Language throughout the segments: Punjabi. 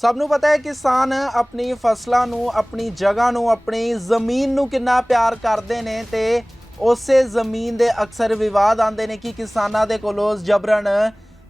ਸਭ ਨੂੰ ਪਤਾ ਹੈ ਕਿਸਾਨ ਆਪਣੀ ਫਸਲਾਂ ਨੂੰ, ਆਪਣੀ ਜਗ੍ਹਾ ਨੂੰ, ਆਪਣੀ ਜ਼ਮੀਨ ਨੂੰ ਕਿੰਨਾ ਪਿਆਰ ਕਰਦੇ ਨੇ ਤੇ ਉਸੇ ਜ਼ਮੀਨ ਦੇ ਅਕਸਰ ਵਿਵਾਦ ਆਉਂਦੇ ਨੇ ਕਿ ਕਿਸਾਨਾਂ ਦੇ ਕੋਲੋਂ ਜਬਰਨ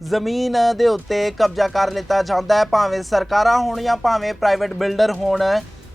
ਜ਼ਮੀਨ ਦੇ ਉੱਤੇ ਕਬਜ਼ਾ ਕਰ ਲਿੱਤਾ ਜਾਂਦਾ ਹੈ। ਭਾਵੇਂ ਸਰਕਾਰਾਂ ਹੋਣ ਜਾਂ ਭਾਵੇਂ ਪ੍ਰਾਈਵੇਟ ਬਿਲਡਰ ਹੋਣ,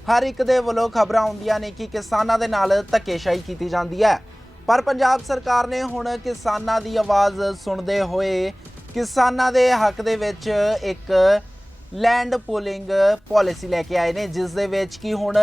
ਹਰ ਇੱਕ ਦੇ ਵੱਲੋਂ ਖਬਰਾਂ ਆਉਂਦੀਆਂ ਨੇ ਕਿ ਕਿਸਾਨਾਂ ਦੇ ਨਾਲ ਧੱਕੇਸ਼ਾਹੀ ਕੀਤੀ ਜਾਂਦੀ ਹੈ। ਪਰ ਪੰਜਾਬ ਸਰਕਾਰ ਨੇ ਹੁਣ ਕਿਸਾਨਾਂ ਦੀ ਆਵਾਜ਼ ਸੁਣਦੇ ਹੋਏ ਕਿਸਾਨਾਂ ਦੇ ਹੱਕ ਦੇ ਵਿੱਚ ਇੱਕ ਲੈਂਡ ਪੂਲਿੰਗ ਪਾਲਿਸੀ ਲੈ ਕੇ ਆਏ ਨੇ, ਜਿਸ ਦੇ ਵਿੱਚ ਕੀ ਹੁਣ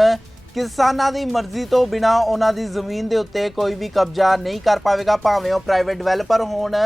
ਕਿਸਾਨਾਂ ਦੀ ਮਰਜ਼ੀ ਤੋਂ ਬਿਨਾ ਉਹਨਾਂ ਦੀ ਜ਼ਮੀਨ ਦੇ ਉੱਤੇ ਕੋਈ ਵੀ ਕਬਜ਼ਾ ਨਹੀਂ ਕਰ ਪਾਵੇਗਾ, ਭਾਵੇਂ ਉਹ ਪ੍ਰਾਈਵੇਟ ਡਿਵੈਲਪਰ ਹੋਣ,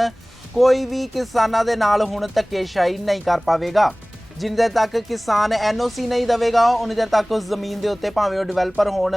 ਕੋਈ ਵੀ ਕਿਸਾਨਾਂ ਦੇ ਨਾਲ ਹੁਣ ਧੱਕੇਸ਼ਾਹੀ ਨਹੀਂ ਕਰ ਪਾਵੇਗਾ। ਜਿੰਨੇ ਦੇਰ ਤੱਕ ਕਿਸਾਨ ਐਨਓਸੀ ਨਹੀਂ ਦੇਵੇਗਾ, ਉਨੀ ਦੇਰ ਤੱਕ ਉਸ ਜ਼ਮੀਨ ਦੇ ਉੱਤੇ ਭਾਵੇਂ ਉਹ ਡਿਵੈਲਪਰ ਹੋਣ,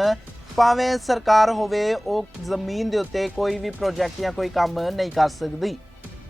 ਭਾਵੇਂ ਸਰਕਾਰ ਹੋਵੇ, ਉਹ ਜ਼ਮੀਨ ਦੇ ਉੱਤੇ ਕੋਈ ਵੀ ਪ੍ਰੋਜੈਕਟ ਜਾਂ ਕੋਈ ਕੰਮ ਨਹੀਂ ਕਰ ਸਕਦੀ।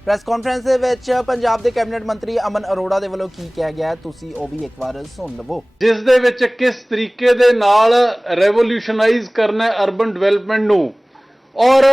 ਪ੍ਰੈਸ ਕਾਨਫਰੰਸ ਦੇ ਵਿੱਚ ਪੰਜਾਬ ਦੇ ਕੈਬਨਿਟ ਮੰਤਰੀ ਅਮਨ ਅਰੋੜਾ ਦੇ ਵੱਲੋਂ ਕੀ ਕਿਹਾ ਗਿਆ ਤੁਸੀਂ ਉਹ ਵੀ ਇੱਕ ਵਾਰ ਸੁਣ ਲਵੋ। ਜਿਸ ਦੇ ਵਿੱਚ ਕਿਸ ਤਰੀਕੇ ਦੇ ਨਾਲ ਰੈਵੋਲੂਸ਼ਨਾਈਜ਼ ਕਰਨਾ ਹੈ ਅਰਬਨ ਡਿਵੈਲਪਮੈਂਟ ਨੂੰ। ਔਰ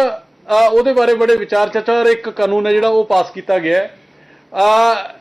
ਉਹਦੇ ਬਾਰੇ ਬੜੇ ਵਿਚਾਰ ਚਰਚਾ ਔਰ ਇੱਕ ਕਾਨੂੰਨ ਹੈ ਜਿਹੜਾ ਉਹ ਪਾਸ ਕੀਤਾ ਗਿਆ ਹੈ।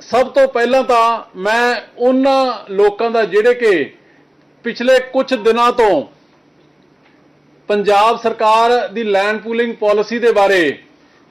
ਸਭ ਤੋਂ ਪਹਿਲਾਂ ਤਾਂ ਮੈਂ ਉਹਨਾਂ ਲੋਕਾਂ ਦਾ ਜਿਹੜੇ ਕਿ ਪਿਛਲੇ ਕੁਝ ਦਿਨਾਂ ਤੋਂ ਪੰਜਾਬ ਸਰਕਾਰ ਦੀ ਲੈਂਡ ਪੂਲਿੰਗ ਪਾਲਿਸੀ ਦੇ ਬਾਰੇ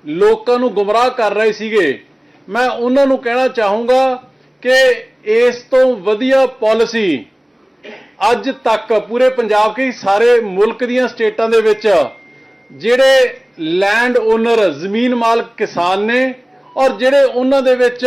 ਲੋਕਾਂ ਨੂੰ ਗੁੰਮਰਾਹ ਕਰ ਰਹੇ ਸੀਗੇ। ਮੈਂ ਉਹਨਾਂ ਨੂੰ ਕਹਿਣਾ ਚਾਹੂੰਗਾ ਕਿ ਇਸ ਤੋਂ ਵਧੀਆ ਪਾਲਿਸੀ ਅੱਜ ਤੱਕ ਪੂਰੇ ਪੰਜਾਬ ਕੇ ਸਾਰੇ ਮੁਲਕ ਦੀਆਂ ਸਟੇਟਾਂ ਦੇ ਵਿੱਚ ਜਿਹੜੇ ਲੈਂਡ ਓਨਰ ਜ਼ਮੀਨ ਮਾਲਕ ਕਿਸਾਨ ਨੇ ਔਰ ਜਿਹੜੇ ਉਹਨਾਂ ਦੇ ਵਿੱਚ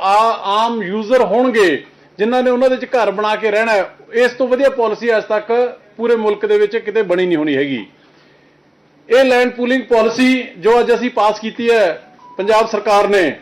ਆਮ ਯੂਜ਼ਰ ਹੋਣਗੇ, ਜਿਨ੍ਹਾਂ ਨੇ ਉਹਨਾਂ ਦੇ ਵਿੱਚ ਘਰ ਬਣਾ ਕੇ ਰਹਿਣਾ ਇਸ ਤੋਂ ਵਧੀਆ ਪਾਲਿਸੀ ਅੱਜ ਤੱਕ ਪੂਰੇ ਮੁਲਕ ਦੇ ਵਿੱਚ ਕਿਤੇ ਬਣੀ ਨਹੀਂ ਹੋਣੀ ਹੈਗੀ। ਇਹ ਲੈਂਡ ਪੂਲਿੰਗ ਪਾਲਿਸੀ ਜੋ ਅੱਜ ਅਸੀਂ ਪਾਸ ਕੀਤੀ ਹੈ ਪੰਜਾਬ ਸਰਕਾਰ ਨੇ,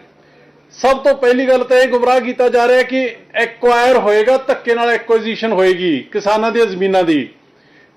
ਸਭ ਤੋਂ ਪਹਿਲੀ ਗੱਲ ਤਾਂ ਇਹ ਗੁੰਮਰਾਹ ਕੀਤਾ ਜਾ ਰਿਹਾ ਕਿ ਐਕਵਾਇਰ ਹੋਏਗਾ, ਧੱਕੇ ਨਾਲ ਐਕੁਜੀਸ਼ਨ ਹੋਏਗੀ ਕਿਸਾਨਾਂ ਦੀਆਂ ਜ਼ਮੀਨਾਂ ਦੀ।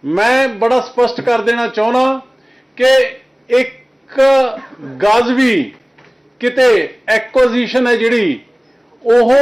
ਮੈਂ ਬੜਾ ਸਪਸ਼ਟ ਕਰ ਦੇਣਾ ਚਾਹੁੰਦਾ ਕਿ ਇੱਕ ਗਜ਼ ਵੀ ਕਿਤੇ ਐਕੁਜੀਸ਼ਨ ਹੈ ਜਿਹੜੀ, ਉਹ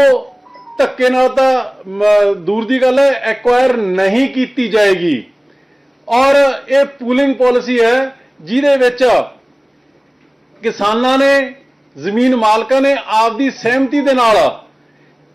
ਧੱਕੇ ਨਾਲ ਤਾਂ ਦੂਰ ਦੀ ਗੱਲ ਹੈ ਐਕਵਾਇਰ ਨਹੀਂ ਕੀਤੀ ਜਾਏਗੀ। ਔਰ ਇਹ ਪੂਲਿੰਗ ਪਾਲਿਸੀ ਹੈ ਜਿਹਦੇ ਵਿੱਚ ਕਿਸਾਨਾਂ ਨੇ, ਜ਼ਮੀਨ ਮਾਲਕਾਂ ਨੇ ਆਪਦੀ ਸਹਿਮਤੀ ਦੇ ਨਾਲ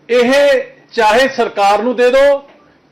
ਇਹ ਚਾਹੇ ਸਰਕਾਰ ਨੂੰ ਦੇ ਦਿਓ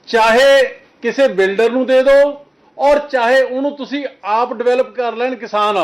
ਚਾਹੇ ਕਿਸੇ ਬਿਲਡਰ ਨੂੰ ਦੇ ਦਿਓ ਔਰ ਚਾਹੇ ਉਹਨੂੰ ਤੁਸੀਂ ਆਪ ਡਿਵੈਲਪ ਕਰ ਲੈਣ ਕਿਸਾਨ,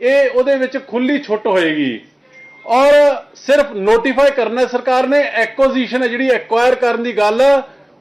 ਇਹ ਉਹਦੇ ਵਿੱਚ ਖੁੱਲੀ ਛੁੱਟ ਹੋਏਗੀ। ਔਰ ਸਿਰਫ ਨੋਟੀਫਾਈ ਕਰਨਾ ਸਰਕਾਰ ਨੇ ਐਕੁਜੀਸ਼ਨ ਹੈ ਜਿਹੜੀ ਐਕਵਾਇਰ ਕਰਨ ਦੀ ਗੱਲ,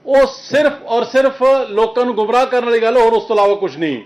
ਉਹ ਸਿਰਫ ਔਰ ਸਿਰਫ ਲੋਕਾਂ ਨੂੰ ਗੁੰਮਰਾਹ ਕਰਨ ਵਾਲੀ ਗੱਲ, ਹੋਰ ਉਸ ਤੋਂ ਇਲਾਵਾ ਕੁਝ ਨਹੀਂ।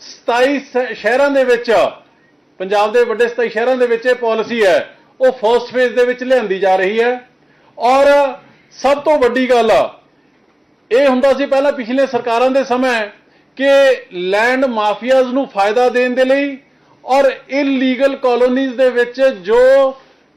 27 ਸ- ਸ਼ਹਿਰਾਂ ਦੇ ਵਿੱਚ, ਪੰਜਾਬ ਦੇ ਵੱਡੇ 27 ਸ਼ਹਿਰਾਂ ਦੇ ਵਿੱਚ ਇਹ ਪਾਲਿਸੀ ਹੈ, ਉਹ ਫਰਸਟ ਫੇਜ਼ ਦੇ ਵਿੱਚ ਲਿਆਂਦੀ ਜਾ ਰਹੀ ਹੈ। ਔਰ ਸਭ ਤੋਂ ਵੱਡੀ ਗੱਲ, ਇਹ ਹੁੰਦਾ ਸੀ ਪਹਿਲਾਂ ਪਿਛਲੇ ਸਰਕਾਰਾਂ ਦੇ ਸਮੇਂ ਕਿ ਲੈਂਡ ਮਾਫੀਆਜ਼ ਨੂੰ ਫਾਇਦਾ ਦੇਣ ਦੇ ਲਈ ਔਰ ਇਲੀਗਲ ਕਾਲੋਨੀਜ਼ ਦੇ ਵਿੱਚ ਜੋ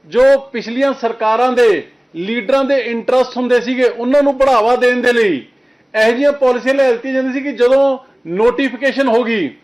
ਜੋ ਪਿਛਲੀਆਂ ਸਰਕਾਰਾਂ ਦੇ ਲੀਡਰਾਂ ਦੇ ਇੰਟਰਸਟ ਹੁੰਦੇ ਸੀਗੇ, ਉਹਨਾਂ ਨੂੰ ਬੜਾਵਾ ਦੇਣ ਦੇ ਲਈ ਇਹੋ ਜਿਹੀਆਂ ਪਾਲਿਸੀਆਂ ਲੈ ਦਿੱਤੀਆਂ ਜਾਂਦੀਆਂ ਸੀ ਕਿ ਜਦੋਂ ਨੋਟੀਫਿਕੇਸ਼ਨ ਹੋ ਗਈ।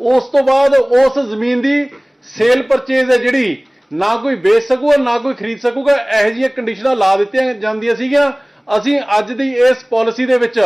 ਉਸ ਤੋਂ ਬਾਅਦ ਉਸ ਜ਼ਮੀਨ ਦੀ ਸੇਲ ਪਰਚੇਜ਼ ਹੈ ਜਿਹੜੀ, ਨਾ ਕੋਈ ਵੇਚ ਸਕੂਗਾ, ਨਾ ਕੋਈ ਖਰੀਦ ਸਕੂਗਾ, ਇਹੋ ਜਿਹੀਆਂ ਕੰਡੀਸ਼ਨਾਂ ਲਾ ਦਿੱਤੀਆਂ ਜਾਂਦੀਆਂ ਸੀਗੀਆਂ। ਅਸੀਂ ਅੱਜ ਦੀ ਇਸ ਪਾਲਿਸੀ ਦੇ ਵਿੱਚ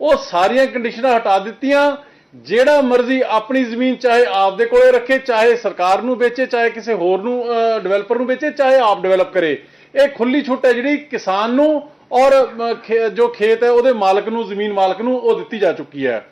ਉਹ ਸਾਰੀਆਂ ਕੰਡੀਸ਼ਨਾਂ ਹਟਾ ਦਿੱਤੀਆਂ। ਜਿਹੜਾ ਮਰਜ਼ੀ ਆਪਣੀ ਜ਼ਮੀਨ ਚਾਹੇ ਆਪ ਦੇ ਕੋਲੇ ਰੱਖੇ, ਚਾਹੇ ਸਰਕਾਰ ਨੂੰ ਵੇਚੇ, ਚਾਹੇ ਕਿਸੇ ਹੋਰ ਨੂੰ ਡਿਵੈਲਪਰ ਨੂੰ ਵੇਚੇ, ਚਾਹੇ ਆਪ ਡਿਵੈਲਪ ਕਰੇ। ਇਹ ਖੁੱਲੀ ਛੁੱਟ ਹੈ ਜਿਹੜੀ ਕਿਸਾਨ ਨੂੰ ਔਰ ਖੇ- ਜੋ ਖੇਤ ਹੈ, ਉਹਦੇ ਮਾਲਕ ਨੂੰ, ਜ਼ਮੀਨ ਮਾਲਕ ਨੂੰ ਉਹ ਦਿੱਤੀ ਜਾ ਚੁੱਕੀ ਹੈ।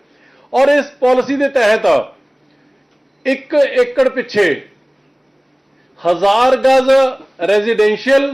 ਔਰ ਇਸ ਪਾਲਿਸੀ ਦੇ ਤਹਿਤ ਇੱਕ ਏਕੜ ਪਿੱਛੇ 1000 ਗਜ਼ ਰੈਜ਼ੀਡੈਂਸ਼ੀਅਲ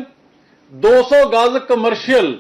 200 ਗਜ਼ ਕਮਰਸ਼ੀਅਲ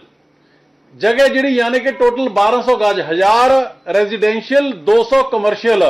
ਜਗ੍ਹਾ ਜਿਹੜੀ ਯਾਨੀ ਕਿ ਟੋਟਲ 1200 ਗਜ਼ 1000 residential 200 commercial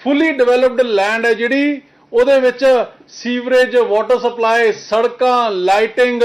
fully developed land ਹੈ ਜਿਹੜੀ। ਉਹਦੇ ਵਿੱਚ ਸੀਵਰੇਜ ਵਾਟਰ ਸਪਲਾਈ ਸੜਕਾਂ ਲਾਈਟਿੰਗ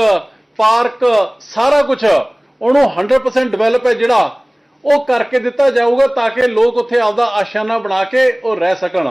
ਪਾਰਕ ਸਾਰਾ ਕੁਝ ਉਹਨੂੰ 100% ਡਿਵੈਲਪ ਹੈ ਜਿਹੜਾ ਉਹ ਕਰਕੇ ਦਿੱਤਾ ਜਾਊਗਾ ਤਾਂ ਕਿ ਲੋਕ ਉੱਥੇ ਆਪਦਾ ਆਸ਼ਾਨਾ ਬਣਾ ਕੇ ਉਹ ਰਹਿ ਸਕਣ।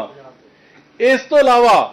ਇਸ ਤੋਂ ਇਲਾਵਾ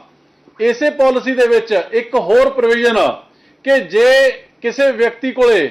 ਇਸੇ ਪਾਲਿਸੀ ਦੇ ਵਿੱਚ ਇੱਕ ਹੋਰ ਪ੍ਰੋਵੀਜ਼ਨ ਕਿ ਜੇ ਕਿਸੇ ਵਿਅਕਤੀ ਕੋਲੇ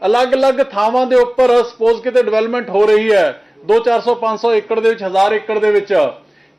ਅਲੱਗ-ਅਲੱਗ ਥਾਵਾਂ ਦੇ ਉੱਪਰ ਸਪੋਜ਼ ਕਿਤੇ ਡਿਵੈਲਪਮੈਂਟ ਹੋ ਰਹੀ ਹੈ 2 400 500 ਏਕੜ ਦੇ ਵਿੱਚ 1000 ਏਕੜ ਦੇ ਵਿੱਚ,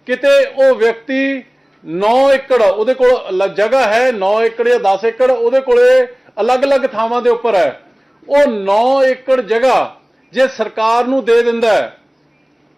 ਕਿਤੇ ਉਹ ਵਿਅਕਤੀ 9 ਏਕੜ ਉਹਦੇ ਕੋਲ ਜਗ੍ਹਾ ਹੈ 9 ਏਕੜ ਜਾਂ 10 ਏਕੜ ਉਹਦੇ ਕੋਲੇ ਅਲੱਗ-ਅਲੱਗ ਥਾਵਾਂ ਦੇ ਉੱਪਰ ਹੈ, ਉਹ 9 ਏਕੜ ਜਗ੍ਹਾ ਜੇ ਸਰਕਾਰ ਨੂੰ ਦੇ ਦਿੰਦਾ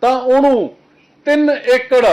ਤਾਂ ਉਹਨੂੰ 3 ਏਕੜ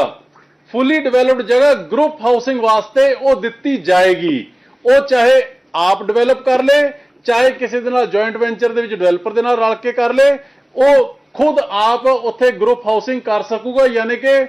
ਫੁੱਲੀ ਡਿਵੈਲਪਡ ਜਗ੍ਹਾ ਗਰੁੱਪ ਹਾਊਸਿੰਗ ਵਾਸਤੇ ਉਹ ਦਿੱਤੀ ਜਾਏਗੀ। ਉਹ ਚਾਹੇ ਆਪ ਡਿਵੈਲਪ ਕਰ ਲੇ, ਚਾਹੇ ਕਿਸੇ ਦੇ ਨਾਲ ਜੁਆਇੰਟ ਵੈਂਚਰ ਦੇ ਵਿੱਚ ਡਿਵੈਲਪਰ ਦੇ ਨਾਲ ਰਲ ਕੇ ਕਰ ਲੇ, ਉਹ ਖੁਦ ਆਪ ਉੱਥੇ ਗਰੁੱਪ ਹਾਊਸਿੰਗ ਕਰ ਸਕੂਗਾ, ਯਾਨੀ ਕਿ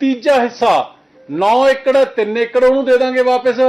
ਤੀਜਾ ਹਿੱਸਾ 9 ਏਕੜ 3 ਏਕੜ ਉਹਨੂੰ ਦੇ ਦਾਂਗੇ ਵਾਪਸ।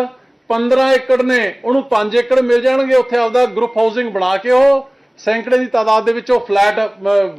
15 ਏਕੜ ਨੇ, ਉਹਨੂੰ 5 ਏਕੜ ਮਿਲ ਜਾਣਗੇ, ਉੱਥੇ ਆਪਦਾ ਗਰੁੱਪ ਹਾਊਸਿੰਗ ਬਣਾ ਕੇ ਉਹ ਸੈਂਕੜੇ ਦੀ ਤਾਦਾਦ ਦੇ ਵਿੱਚ ਉਹ ਫਲੈਟ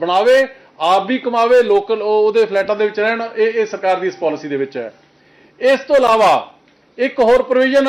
ਬਣਾਵੇ, ਆਪ ਵੀ ਕਮਾਵੇ, ਲੋਕਲ ਉਹਦੇ ਫਲੈਟਾਂ ਦੇ ਵਿੱਚ ਰਹਿਣ, ਇਹ ਇਹ ਸਰਕਾਰ ਦੀ ਇਸ ਪਾਲਿਸੀ ਦੇ ਵਿੱਚ ਹੈ। ਇਸ ਤੋਂ ਇਲਾਵਾ ਇੱਕ ਹੋਰ ਪ੍ਰੋਵੀਜ਼ਨ,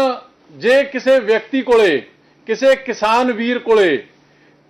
ਜੇ ਕਿਸੇ ਵਿਅਕਤੀ ਕੋਲੇ, ਕਿਸੇ ਕਿਸਾਨ ਵੀਰ ਕੋਲੇ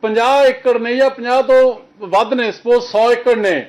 50 ਏਕੜ ਨੇ ਜਾਂ 50 ਤੋਂ ਵੱਧ ਨੇ, ਸਪੋਜ਼ 100 ਏਕੜ ਨੇ,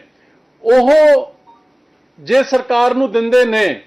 ਉਹ ਜੇ ਸਰਕਾਰ ਨੂੰ ਦਿੰਦੇ ਨੇ,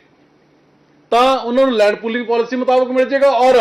ਤਾਂ ਉਹਨਾਂ ਨੂੰ ਲੈਂਡ ਪੂਲਿੰਗ ਪਾਲਿਸੀ ਮੁਤਾਬਕ ਮਿਲ ਜਾਏਗਾ ਔਰ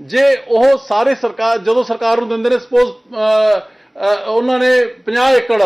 ਜੇ ਉਹ ਸਾਰੇ ਸਰਕਾਰ, ਜਦੋਂ ਸਰਕਾਰ ਨੂੰ ਦਿੰਦੇ ਨੇ ਸਪੋਜ਼ ਉਹਨਾਂ ਨੇ 50 ਏਕੜ,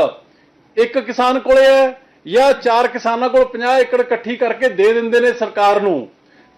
ਇੱਕ ਕਿਸਾਨ ਕੋਲੇ ਹੈ ਜਾਂ ਚਾਰ ਕਿਸਾਨਾਂ ਕੋਲ 50 ਏਕੜ ਇਕੱਠੀ ਕਰਕੇ ਦੇ ਦਿੰਦੇ ਨੇ ਸਰਕਾਰ ਨੂੰ,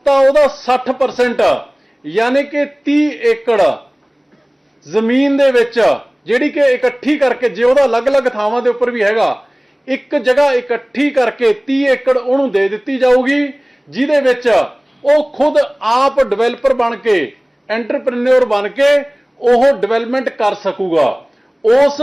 ਤਾਂ ਉਹਦਾ 60% ਯਾਨੀ ਕਿ 30 ਏਕੜ ਜ਼ਮੀਨ ਦੇ ਵਿੱਚ, ਜਿਹੜੀ ਕਿ ਇਕੱਠੀ ਕਰਕੇ, ਜੇ ਉਹਦਾ ਅਲੱਗ-ਅਲੱਗ ਥਾਵਾਂ ਦੇ ਉੱਪਰ ਵੀ ਹੈਗਾ, ਇੱਕ ਜਗ੍ਹਾ ਇਕੱਠੀ ਕਰਕੇ 30 ਏਕੜ ਉਹਨੂੰ ਦੇ ਦਿੱਤੀ ਜਾਊਗੀ, ਜਿਹਦੇ ਵਿੱਚ ਉਹ ਖੁਦ ਆਪ ਡਿਵੈਲਪਰ ਬਣ ਕੇ ਐਂਟਰਪ੍ਰੈਨਿਓਰ ਬਣ ਕੇ ਉਹ ਡਿਵੈਲਪਮੈਂਟ ਕਰ ਸਕੂਗਾ। ਉਸ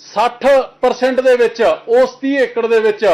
60% ਦੇ ਵਿੱਚ, ਉਸ 30 ਏਕੜ ਦੇ ਵਿੱਚ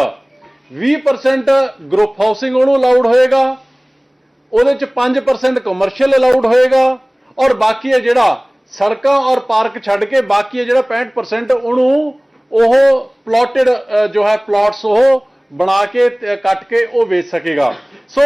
20% ਗਰੁੱਪ ਹਾਊਸਿੰਗ ਉਹਨੂੰ ਅਲਾਉਡ ਹੋਏਗਾ। ਉਹਦੇ ਚ 5% ਕਮਰਸ਼ੀਅਲ ਅਲਾਉਡ ਹੋਏਗਾ। ਔਰ ਬਾਕੀ ਹੈ ਜਿਹੜਾ ਸੜਕਾਂ ਔਰ ਪਾਰਕ ਛੱਡ ਕੇ ਬਾਕੀ ਹੈ ਜਿਹੜਾ 65% ਉਹਨੂੰ ਉਹ ਪਲਾਟਡ ਜੋ ਹੈ ਪਲਾਟਸ ਉਹ ਬਣਾ ਕੇ ਕੱਟ ਕੇ ਉਹ ਵੇਚ ਸਕੇਗਾ। ਸੋ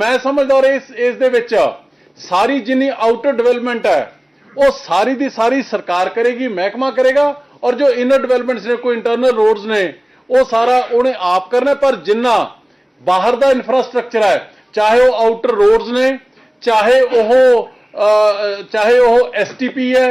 ਮੈਂ ਸਮਝਦਾ ਔਰ ਇਸ ਇਸ ਦੇ ਵਿੱਚ ਸਾਰੀ ਜਿੰਨੀ ਆਊਟਰ ਡਿਵੈਲਪਮੈਂਟ ਹੈ ਉਹ ਸਾਰੀ ਦੀ ਸਾਰੀ ਸਰਕਾਰ ਕਰੇਗੀ ਮਹਿਕਮਾ ਕਰੇਗਾ ਔਰ ਜੋ ਇਨਰ ਡਿਵੈਲਪਮੈਂਟਸ ਨੇ ਕੋਈ ਇੰਟਰਨਲ ਰੋਡਸ ਨੇ ਉਹ ਸਾਰਾ ਉਹਨੇ ਆਪ ਕਰਨਾ ਪਰ ਜਿੰਨਾ ਬਾਹਰ ਦਾ ਇਨਫਰਾਸਟ੍ਰਕਚਰ ਹੈ ਚਾਹੇ ਉਹ ਆਊਟਰ ਰੋਡਸ ਨੇ ਚਾਹੇ ਉਹ ਚਾਹੇ ਉਹ ਐਸਟੀਪੀ ਹੈ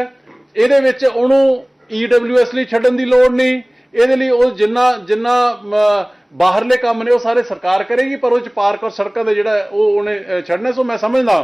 ਇਹਦੇ ਵਿੱਚ ਉਹਨੂੰ ਈਡਬਲਯੂਐਸ ਲਈ ਛੱਡਣ ਦੀ ਲੋੜ ਨਹੀਂ ਇਹਦੇ ਲਈ ਉਹ ਜਿੰਨਾ ਜਿੰਨਾ ਬਾਹਰਲੇ ਕੰਮ ਨੇ ਉਹ ਸਾਰੇ ਸਰਕਾਰ ਕਰੇਗੀ ਪਰ ਉਹ ਚ ਪਾਰਕ ਔਰ ਸੜਕਾਂ ਦੇ ਜਿਹੜਾ ਉਹ ਉਹਨੇ ਅਹ, ਛੱਡਣਾ ਸੋ ਮੈਂ ਸਮਝਦਾ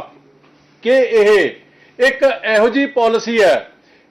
ਕਿ ਇਹ ਇੱਕ ਇਹੋ ਜੀ ਪਾਲਿਸੀ ਹੈ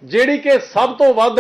ਜਿਹੜੀ ਕਿ ਸਭ ਤੋਂ ਵੱਧ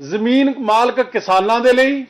ਜ਼ਮੀਨ ਮਾਲਕ ਕਿਸਾਨਾਂ ਦੇ ਲਈ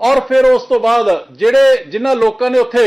ਔਰ ਫਿਰ ਉਸ ਤੋਂ ਬਾਅਦ ਜਿਹੜੇ ਜਿਨ੍ਹਾਂ ਲੋਕਾਂ ਨੇ ਉੱਥੇ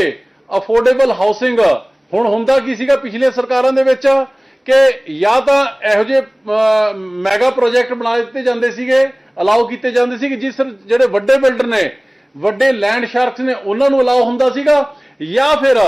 ਅਫੋਰਡੇਬਲ ਹਾਊਸਿੰਗ ਹੁਣ ਹੁੰਦਾ ਕੀ ਸੀਗਾ ਪਿਛਲੇ ਸਰਕਾਰਾਂ ਦੇ ਵਿੱਚ ਕਿ ਜਾਂ ਤਾਂ ਇਹੋ ਜਿਹੇ ਮੈਗਾ ਪ੍ਰੋਜੈਕਟ ਬਣਾ ਦਿੱਤੇ ਜਾਂਦੇ ਸੀਗੇ ਅਲਾਉ ਕੀਤੇ ਜਾਂਦੇ ਸੀ ਕਿ ਜਿਸ ਜਿਹੜੇ ਵੱਡੇ ਬਿਲਡਰ ਨੇ, ਵੱਡੇ ਲੈਂਡ ਸ਼ਾਰਕਸ ਨੇ, ਉਹਨਾਂ ਨੂੰ ਅਲਾਉ ਹੁੰਦਾ ਸੀਗਾ ਜਾਂ ਫਿਰ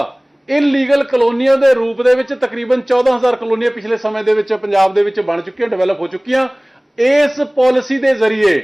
ਇਲੀਗਲ ਕਲੋਨੀਆਂ ਦੇ ਰੂਪ ਦੇ ਵਿੱਚ ਤਕਰੀਬਨ 14000 ਕਲੋਨੀਆਂ ਪਿਛਲੇ ਸਮੇਂ ਦੇ ਵਿੱਚ ਪੰਜਾਬ ਦੇ ਵਿੱਚ ਬਣ ਚੁੱਕੀਆਂ ਡਿਵੈਲਪ ਹੋ ਚੁੱਕੀਆਂ। ਇਸ ਪਾਲਿਸੀ ਦੇ ਜ਼ਰੀਏ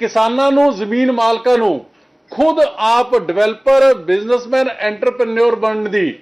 ਕਿਸਾਨਾਂ ਨੂੰ, ਜ਼ਮੀਨ ਮਾਲਕਾਂ ਨੂੰ ਖੁਦ ਆਪ ਡਿਵੈਲਪਰ ਬਿਜ਼ਨਸਮੈਨ ਐਂਟਰਪ੍ਰੈਨਿਓਰ ਬਣਨ ਦੀ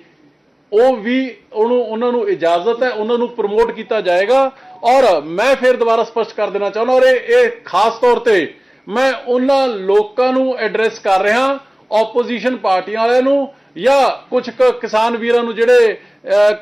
ਉਹ ਵੀ ਉਹਨੂੰ, ਉਹਨਾਂ ਨੂੰ ਇਜਾਜ਼ਤ ਹੈ, ਉਹਨਾਂ ਨੂੰ ਪ੍ਰਮੋਟ ਕੀਤਾ ਜਾਏਗਾ। ਔਰ ਮੈਂ ਫਿਰ ਦੁਬਾਰਾ ਸਪਸ਼ਟ ਕਰ ਦੇਣਾ ਚਾਹੁੰਦਾ ਔਰ ਇਹ ਇਹ ਖਾਸ ਤੌਰ ਤੇ ਮੈਂ ਉਹਨਾਂ ਲੋਕਾਂ ਨੂੰ ਐਡਰੈਸ ਕਰ ਰਿਹਾ ਆਪੋਜੀਸ਼ਨ ਪਾਰਟੀਆਂ ਵਾਲਿਆਂ ਨੂੰ ਜਾਂ ਕੁਝ ਕੁ ਕਿਸਾਨ ਵੀਰਾਂ ਨੂੰ ਜਿਹੜੇ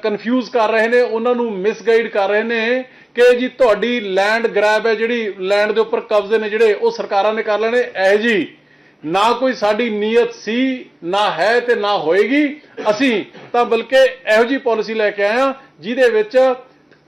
ਕਨਫਿਊਜ਼ ਕਰ ਰਹੇ ਨੇ, ਉਹਨਾਂ ਨੂੰ ਮਿਸਗਾਈਡ ਕਰ ਰਹੇ ਨੇ ਕਿ ਜੀ ਤੁਹਾਡੀ ਲੈਂਡ ਗ੍ਰੈਬ ਹੈ, ਜਿਹੜੀ ਲੈਂਡ ਦੇ ਉੱਪਰ ਕਬਜ਼ੇ ਨੇ ਜਿਹੜੇ, ਉਹ ਸਰਕਾਰਾਂ ਨੇ ਕਰ ਲੈਣੇ। ਐ ਜੀ, ਨਾ ਕੋਈ ਸਾਡੀ ਨੀਅਤ ਸੀ, ਨਾ ਹੈ ਤੇ ਨਾ ਹੋਏਗੀ। ਅਸੀਂ ਤਾਂ ਬਲਕਿ ਇਹੋ ਜੀ ਪਾਲਿਸੀ ਲੈ ਕੇ ਆਏ ਹਾਂ, ਜਿਹਦੇ ਵਿੱਚ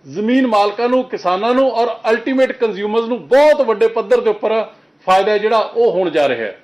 ਜ਼ਮੀਨ ਮਾਲਕਾਂ ਨੂੰ, ਕਿਸਾਨਾਂ ਨੂੰ ਔਰ ਅਲਟੀਮੇਟ ਕੰਜ਼ਿਊਮਰਸ ਨੂੰ ਬਹੁਤ ਵੱਡੇ ਪੱਧਰ ਦੇ ਉੱਪਰ ਫਾਇਦਾ ਜਿਹੜਾ ਉਹ ਹੋਣ ਜਾ ਰਿਹਾ ਹੈ।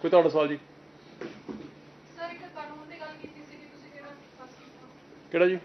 ਕੋਈ ਤੁਹਾਡਾ ਸਵਾਲ ਜੀ ਸਰ ਇੱਕ ਕਾਨੂੰਨ ਦੀ ਗੱਲ ਕੀਤੀ ਸੀ ਕਿ ਤੁਸੀਂ ਕਿਹੜਾ ਪਾਸ ਕੀਤਾ ਕਿਹੜਾ ਜੀ?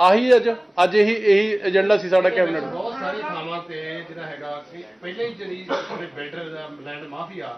ਆਹੀ ਅੱਜ ਅੱਜ ਇਹੀ ਇਹੀ ਏਜੰਡਾ ਸੀ ਸਾਡਾ ਕੈਬਨਿਟ ਬਹੁਤ ਸਾਰੀਆਂ ਥਾਵਾਂ ਤੇ ਜਿਹੜਾ ਹੈਗਾ ਕਿ ਪਹਿਲਾਂ ਹੀ ਜਿਹੜੀ ਜਿਹੜੇ ਬਿਲਡਰ ਦਾ ਲੈਂਡ ਮਾਫੀਆ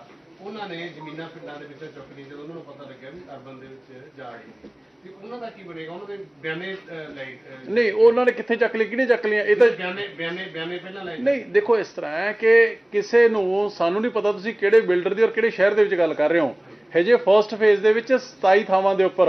ਉਹਨਾਂ ਨੇ ਜ਼ਮੀਨਾਂ ਪਿੰਡਾਂ ਦੇ ਵਿੱਚੋਂ ਚੁੱਕ ਲਈ ਜਦੋਂ ਉਹਨਾਂ ਨੂੰ ਪਤਾ ਲੱਗਿਆ ਵੀ ਅਰਬਨ ਦੇ ਵਿੱਚ ਜਾ ਰਹੀ ਤੇ ਉਹਨਾਂ ਦਾ ਕੀ ਬਣੇਗਾ? ਉਹਨਾਂ ਦੇ ਬਿਆਨੇ ਅਹ, ਲੈ ਅਹ, ਨਹੀਂ ਉਹਨਾਂ ਨੇ ਕਿੱਥੇ ਚੱਕ ਲਈ ਕਿਹਨੇ ਚੱਕ ਲਈਆਂ? ਇਹ ਤਾਂ ਬਿਆਨੇ ਬਿਆਨੇ ਬਿਆਨੇ ਪਹਿਲਾਂ ਲੈ ਨਹੀਂ ਦੇਖੋ ਇਸ ਤਰ੍ਹਾਂ ਹੈ ਕਿ ਕਿਸੇ ਨੂੰ ਸਾਨੂੰ ਨਹੀਂ ਪਤਾ ਤੁਸੀਂ ਕਿਹੜੇ ਬਿਲਡਰ ਦੀ ਔਰ ਕਿਹੜੇ ਸ਼ਹਿਰ ਦੇ ਵਿੱਚ ਗੱਲ ਕਰ ਰਹੇ ਹੋ। ਹਜੇ ਫਰਸਟ ਫੇਜ਼ ਦੇ ਵਿੱਚ 27 ਥਾਵਾਂ ਦੇ ਉੱਪਰ।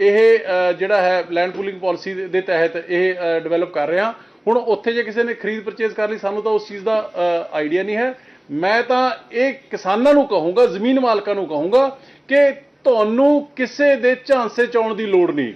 ਇਹ ਜਿਹੜਾ ਹੈ ਲੈਂਡ ਪੂਲਿੰਗ ਪਾਲਿਸੀ ਦੇ ਤਹਿਤ ਇਹ ਡਿਵੈਲਪ ਕਰ ਰਿਹਾ। ਹੁਣ ਉੱਥੇ ਜੇ ਕਿਸੇ ਨੇ ਖਰੀਦ ਪਰਚੇਜ਼ ਕਰ ਲਈ, ਸਾਨੂੰ ਤਾਂ ਉਸ ਚੀਜ਼ ਦਾ ਆਈਡੀਆ ਨਹੀਂ ਹੈ। ਮੈਂ ਤਾਂ ਇਹ ਕਿਸਾਨਾਂ ਨੂੰ ਕਹੂੰਗਾ, ਜ਼ਮੀਨ ਮਾਲਕਾਂ ਨੂੰ ਕਹੂੰਗਾ ਕਿ ਤੁਹਾਨੂੰ ਕਿਸੇ ਦੇ ਝਾਂਸੇ ਚਾਉਣ ਦੀ ਲੋੜ ਨਹੀਂ।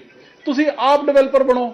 ਤੁਸੀਂ ਆਪ ਡਿਵੈਲਪਰ ਬਣੋ।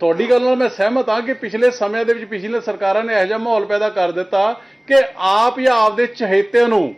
ਤੁਹਾਡੀ ਗੱਲ ਨਾਲ ਮੈਂ ਸਹਿਮਤ ਹਾਂ ਕਿ ਪਿਛਲੇ ਸਮਿਆਂ ਦੇ ਵਿੱਚ ਪਿਛਲੇ ਸਰਕਾਰਾਂ ਨੇ ਇਹੋ ਜਿਹਾ ਮਾਹੌਲ ਪੈਦਾ ਕਰ ਦਿੱਤਾ ਕਿ ਆਪ ਜਾਂ ਆਪਦੇ ਚਹੇਤਿਆਂ ਨੂੰ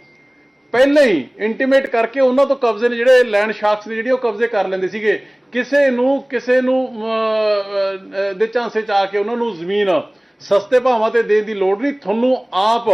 ਪਹਿਲਾਂ ਹੀ ਇੰਟੀਮੇਟ ਕਰਕੇ ਉਹਨਾਂ ਤੋਂ ਕਬਜ਼ੇ ਨੇ ਜਿਹੜੇ ਲੈਂਡ ਸ਼ਾਰਕਸ ਨੇ ਜਿਹੜੀ ਉਹ ਕਬਜ਼ੇ ਕਰ ਲੈਂਦੇ ਸੀਗੇ। ਕਿਸੇ ਨੂੰ ਕਿਸੇ ਨੂੰ ਦੇ ਚਾਂਸੇ ਚ ਆ ਕੇ ਉਹਨਾਂ ਨੂੰ ਜ਼ਮੀਨ ਸਸਤੇ ਭਾਵਾਂ ਤੇ ਦੇਣ ਦੀ ਲੋੜ ਨਹੀਂ। ਤੁਹਾਨੂੰ ਆਪ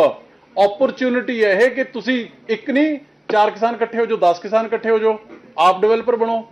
ਓਪਰਚ्युनिटी ਹੈ ਇਹ ਕਿ ਤੁਸੀਂ ਇੱਕ ਨਹੀਂ, ਚਾਰ ਕਿਸਾਨ ਇਕੱਠੇ ਹੋ ਜੋ 10 ਕਿਸਾਨ ਇਕੱਠੇ ਹੋ ਜੋ ਆਪ ਡਿਵੈਲਪਰ ਬਣੋ।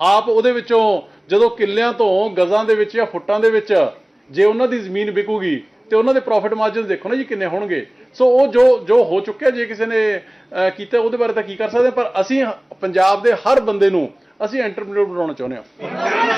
ਆਪ ਉਹਦੇ ਵਿੱਚੋਂ ਜਦੋਂ ਕਿੱਲਿਆਂ ਤੋਂ ਗਜ਼ਾਂ ਦੇ ਵਿੱਚ ਜਾਂ ਫੁੱਟਾਂ ਦੇ ਵਿੱਚ ਜੇ ਉਹਨਾਂ ਦੀ ਜ਼ਮੀਨ ਵਿਕੂਗੀ ਤੇ ਉਹਨਾਂ ਦੇ ਪ੍ਰੋਫਿਟ ਮਾਰਜਨ ਦੇਖੋ ਨਾ ਜੀ ਕਿੰਨੇ ਹੋਣਗੇ। ਸੋ ਉਹ ਜੋ ਜੋ ਹੋ ਚੁੱਕਿਆ ਜੇ ਕਿਸੇ ਨੇ ਅਹ, ਕੀਤਾ ਉਹਦੇ ਬਾਰੇ ਤਾਂ ਕੀ ਕਰ ਸਕਦੇ ਹਾਂ, ਪਰ ਅਸੀਂ ਪੰਜਾਬ ਦੇ ਹਰ ਬੰਦੇ ਨੂੰ ਅਸੀਂ ਐਂਟਰਪ੍ਰੀਨਰ ਬਣਾਉਣਾ ਚਾਹੁੰਦੇ ਹਾਂ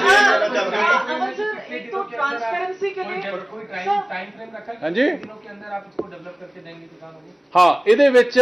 अमन सर एक तो ट्रांसपेरेंसी के लिए कोई सर, टाइम टाइम फ्रेम रखा है हाँ जी। कि दिनों के अंदर आप इसको डेवलप करके देंगे किसानों को ਹਾਂ ਇਹਦੇ ਵਿੱਚ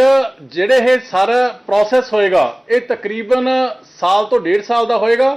ਜਿਹੜੇ ਇਹ ਸਾਰਾ ਪ੍ਰੋਸੈਸ ਹੋਏਗਾ ਇਹ ਤਕਰੀਬਨ ਸਾਲ ਤੋਂ ਡੇਢ ਸਾਲ ਦਾ ਹੋਏਗਾ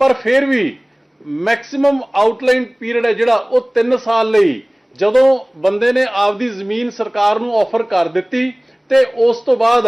ਪਰ ਫਿਰ ਵੀ ਮੈਕਸਿਮਮ ਆਊਟਲਾਈਨ ਪੀਰੀਅਡ ਹੈ ਜਿਹੜਾ ਉਹ 3 ਸਾਲ ਲਈ ਜਦੋਂ ਬੰਦੇ ਨੇ ਆਪਦੀ ਜ਼ਮੀਨ ਸਰਕਾਰ ਨੂੰ ਆਫਰ ਕਰ ਦਿੱਤੀ ਤੇ ਉਸ ਤੋਂ ਬਾਅਦ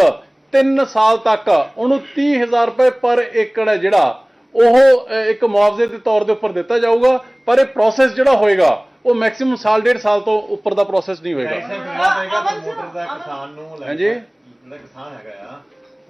3 ਸਾਲ ਤੱਕ ਉਹਨੂੰ 30000 ਰੁਪਏ ਪਰ ਏਕੜ ਹੈ ਜਿਹੜਾ ਉਹ ਇੱਕ ਮੁਆਵਜ਼ੇ ਦੇ ਤੌਰ ਦੇ ਉੱਪਰ ਦਿੱਤਾ ਜਾਊਗਾ ਪਰ ਇਹ ਪ੍ਰੋਸੈਸ ਜਿਹੜਾ ਹੋਏਗਾ ਉਹ ਮੈਕਸਿਮਮ ਸਾਲ ਡੇਢ ਸਾਲ ਤੋਂ ਉੱਪਰ ਦਾ ਪ੍ਰੋਸੈਸ ਨਹੀਂ ਹੋਏਗਾ। ਲਾਇਸੈਂਸ ਲੈਣਾ ਪਏਗਾ ਅਮਨ ਜੀ, ਪ੍ਰਮੋਟਰ ਦਾ ਅਮਨ- ਕਿਸਾਨ ਨੂੰ ਹਾਂਜੀ। ਲਾਇਸੈਂਸ ਜਿਹੜਾ ਕਿਸਾਨ ਹੈਗਾ ਆ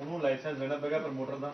ਉਹਨੂੰ ਲਾਇਸੈਂਸ ਲੈਣਾ ਪਏਗਾ ਪ੍ਰਮੋਟਰ ਦਾ।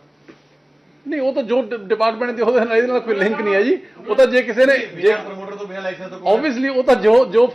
ਨਹੀਂ ਉਹ ਤਾਂ ਜੋ ਡਿਪਾਰਟਮੈਂਟ ਦੇ ਉਹਦੇ ਨਾਲ ਇਹਦੇ ਨਾਲ ਕੋਈ ਲਿੰਕ ਨਹੀਂ ਹੈ ਜੀ। ਉਹ ਤਾਂ ਜੇ ਕਿਸੇ ਨੇ ਜੇ ਤੋਂ ਬਿਨਾਂ ਲਾਇਸੈਂਸ ਤੋਂ ਕੋਈ- ਆਬਵੀਅਸਲੀ ਉਹ ਤਾਂ ਜੋ ਜੋ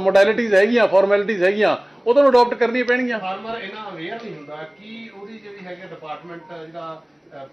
ਮੋਡੈਲਿਟੀਜ਼ ਹੈਗੀਆਂ ਫਾਰਮੈਲਿਟੀਜ਼ ਹੈਗੀਆਂ ਉਹਨਾਂ ਨੂੰ ਅਡਾਪਟ ਕਰਨੀਆਂ ਪੈਣਗੀਆਂ। ਫਾਰਮਰ ਇਹਨਾਂ ਅਵੇਅਰ ਨਹੀਂ ਹੁੰਦਾ ਕਿ ਉਹਦੀ ਜਿਹੜੀ ਹੈਗੀ ਡਿਪਾਰਟਮੈਂਟ ਜਿਹੜਾ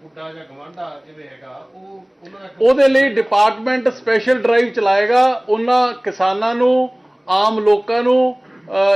ਪੁੱਡਾ ਜਾਂ ਗਵਾਂਡਾ ਜਿਵੇਂ ਹੈਗਾ ਉਹ ਉਹਨਾਂ ਦਾ ਉਹਦੇ ਲਈ ਡਿਪਾਰਟਮੈਂਟ ਸਪੈਸ਼ਲ ਡਰਾਈਵ ਚਲਾਏਗਾ ਉਹਨਾਂ ਕਿਸਾਨਾਂ ਨੂੰ ਆਮ ਲੋਕਾਂ ਨੂੰ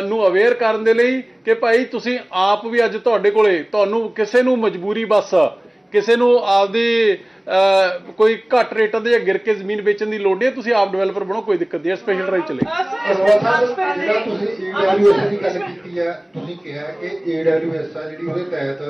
ਨੂੰ ਅਵੇਅਰ ਕਰਨ ਦੇ ਲਈ ਕਿ ਭਾਈ ਤੁਸੀਂ ਆਪ ਵੀ ਅੱਜ ਤੁਹਾਡੇ ਕੋਲੇ ਤੁਹਾਨੂੰ ਕਿਸੇ ਨੂੰ ਮਜਬੂਰੀ ਬਸ ਕਿਸੇ ਨੂੰ ਆਪਦੀ ਕੋਈ ਘੱਟ ਰੇਟਾਂ ਦੇ ਜਾਂ ਗਿਰ ਕੇ ਜ਼ਮੀਨ ਵੇਚਣ ਦੀ ਲੋੜ ਨਹੀਂ ਤੁਸੀਂ ਆਪ ਡਿਵੈਲਪਰ ਬਣੋ ਕੋਈ ਦਿੱਕਤ ਨਹੀਂ ਸਪੈਸ਼ਲ ਰਾਈ ਚਲੇ। ਹੈ ਤੁਸੀਂ ਕਿਹਾ ਕਿ ਉਹਦੇ ਤਹਿਤ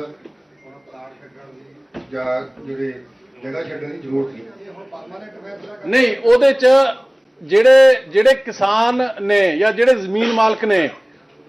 ਨਹੀਂ। ਉਹਦੇ ਚ ਜਿਹੜੇ ਜਿਹੜੇ ਕਿਸਾਨ ਨੇ ਜਾਂ ਜਿਹੜੇ ਜ਼ਮੀਨ ਮਾਲਕ ਨੇ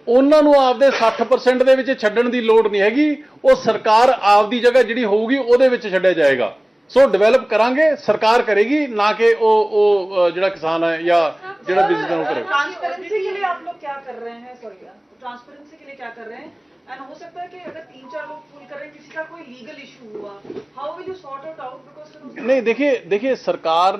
ਉਹਨਾਂ ਨੂੰ ਆਪਦੇ 60% ਦੇ ਵਿੱਚ ਛੱਡਣ ਦੀ ਲੋੜ ਨਹੀਂ ਹੈਗੀ ਉਹ ਸਰਕਾਰ ਆਪਦੀ ਜਗ੍ਹਾ ਜਿਹੜੀ ਹੋਊਗੀ ਉਹਦੇ ਵਿੱਚ ਛੱਡਿਆ ਜਾਏਗਾ। ਸੋ ਡਿਵੈਲਪ ਕਰਾਂਗੇ ਸਰਕਾਰ ਕਰੇਗੀ ਨਾ ਕਿ ਉਹ ਉਹ ਅ, ਜਿਹੜਾ ਕਿਸਾਨ ਹੈ ਜਾਂ ਜਿਹੜਾ ਬਿਜ਼ਨਸ ਉਹ ਕਰੇਗਾ ट्रांसपेरेंसी के लिए आप लोग क्या कर रहे हैं सॉरी ट्रांसपेरेंसी के लिए क्या कर रहे हैं एंड हो सकता है कि अगर तीन चार लोग फुल कर रहे हैं किसी का कोई लीगल इशू हुआ how will you sort out out because नहीं देखिए देखिए सरकार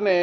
ने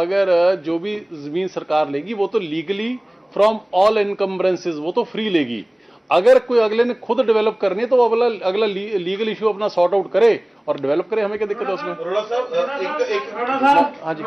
अगर जो भी जमीन सरकार लेगी वो तो लीगली फ्रॉम ऑल इनकम्बरेंसेज वो तो फ्री लेगी अगर कोई अगले ने खुद डेवलप करनी है तो वो अगला अगला ली, लीगल इशू अपना सॉर्ट आउट करे और डेवलप करे हमें क्या दिक्कत है उसमें? हाँ जी।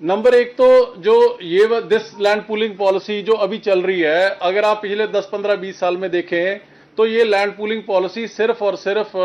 नंबर एक तो जो ये दिस लैंड पूलिंग पॉलिसी जो अभी चल रही है अगर आप पिछले 10 15 20 साल में देखें तो ये लैंड पूलिंग पॉलिसी सिर्फ़ और सिर्फ़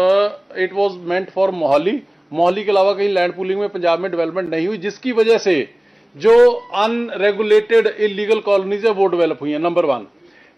it was meant for Mohali Mohali के अलावा कहीं लैंड पूलिंग में पंजाब में डेवलपमेंट नहीं हुई, जिसकी वजह से जो अनरेगुलेटेड इलीगल कॉलोनीज है, वो डेवलप हुई है नंबर वन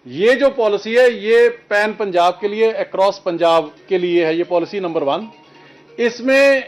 ये जो पॉलिसी है, ये पैन पंजाब के लिए अक्रॉस पंजाब के लिए है, ये पॉलिसी नंबर वन इसमें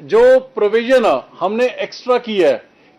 जो प्रोविज़न हमने एक्स्ट्रा की है,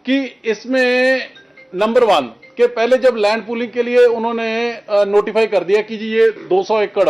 कि इसमें नंबर वन के पहले जब लैंड पूलिंग के लिए उन्होंने नोटिफाई कर दिया कि जी ये 200 एकड़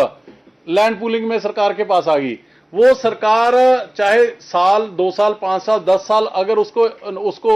लैंड पूलिंग में सरकार के पास आ गई वो सरकार चाहे साल, दो साल, पाँच साल, दस साल अगर उसको उसको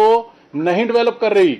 नहीं डेवलप कर रही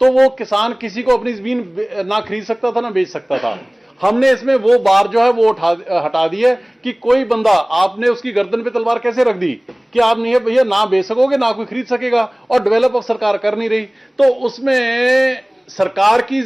तो वो किसान किसी को अपनी ज़मीन ना खरीद सकता था, ना बेच सकता था। हमने इसमें वो बार जो है वो उठा, हटा दी है कि कोई बंदा, आपने उसकी गर्दन पे तलवार कैसे रख दी कि आप नहीं भैया, ना बेच सकोगे, ना कोई खरीद सकेगा और डेवलप अब सरकार कर नहीं रही। तो उसमें सरकार की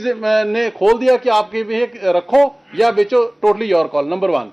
ने खोल दिया कि आपके भी रखो या बेचो totally your call number one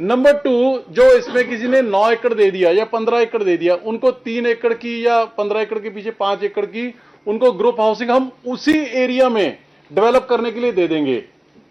number two जो इसमें किसी ने नौ एकड़ दे दिया या पंद्रह एकड़ दे दिया, उनको तीन एकड़ की या पंद्रह एकड़ के पीछे पाँच एकड़ की, उनको ग्रुप हाउसिंग हम उसी एरिया में डेवलप करने के लिए दे देंगे।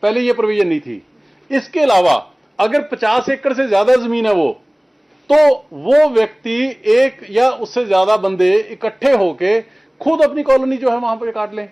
पहले ये प्रोविज़न नहीं थी। इसके अलावा, अगर 50 एकड़ से ज़्यादा ज़मीन है वो तो वो व्यक्ति एक या उससे ज़्यादा बंदे इकट्ठे होके खुद अपनी कॉलोनी जो है वहाँ पर काट लें।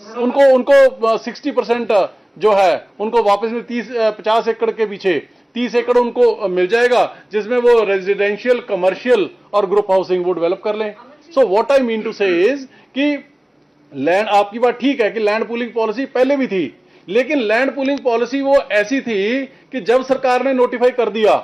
उनको उनको सिक्सटी परसेंट जो है, उनको वापस में तीस पचास एकड़ के पीछे तीस एकड़ उनको मिल जाएगा, जिसमें वो रेजिडेंशियल कमर्शियल और ग्रुप हाउसिंग वो डेवलप कर लें। So what I mean to say is कि लैंड आपकी बात ठीक है कि लैंड पूलिंग पॉलिसी पहले भी थी, लेकिन लैंड पूलिंग पॉलिसी वो ऐसी थी कि जब सरकार ने नोटिफाई कर दिया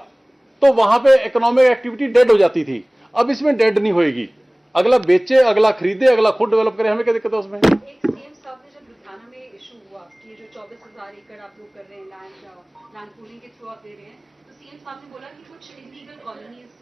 तो वहाँ पे इकोनॉमिक एक्टिविटी डेड हो जाती थी। अब इसमें डेड नहीं होएगी। अगला बेचे, अगला खरीदे, अगला खुद डेवलप करे, हमें क्या दिक्कत है उसमें? एक सीएम साहब ने जब लुधियाना में इशू हुआ कि जो चौबीस हज़ार एकड़ आप लोग कर रहे हैं लैंड लैंड पूलिंग के थ्रू आप दे रहे हैं। तो सीएम साहब ने बोला कि कुछ इलीगल कॉलोनीज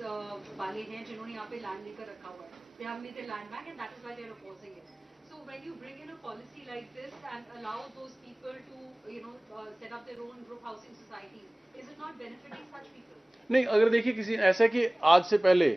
वाले हैं जिन्होंने यहाँ पे लैंड लेकर रखा हुआ है। They have made land bank and that is why they are opposing it so when you bring in a policy like this and allow those people to, you know, uh, set up own group housing societies, is it not benefiting such people? नहीं अगर देखिए किसी ऐसा कि आज से पहले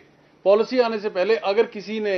पॉलिसी आने से पहले अगर किसी ने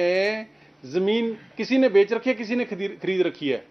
ज़मीन किसी ने बेच रखी है किसी ने खरीद रखी है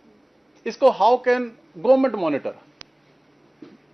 इसको हाउ कैन गवर्नमेंट मॉनिटर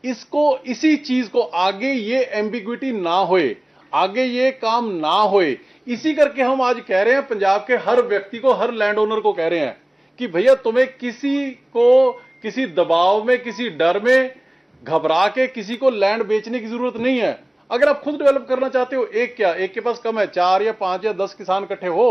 इसको इसी चीज़ को आगे ये एम्बिग्विटी ना होए आगे ये काम ना होए। इसी करके हम आज कह रहे हैं पंजाब के हर व्यक्ति को हर लैंड ओनर को कह रहे हैं कि भैया तुम्हें किसी को किसी दबाव में किसी डर में घबरा के किसी को लैंड बेचने की ज़रूरत नहीं है। अगर आप खुद डेवलप करना चाहते हो एक क्या एक के पास कम है चार या पाँच या दस किसान इकट्ठे हो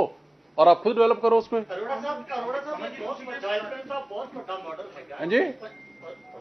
और आप खुद डेवलप करो उसमें। हाँ जी।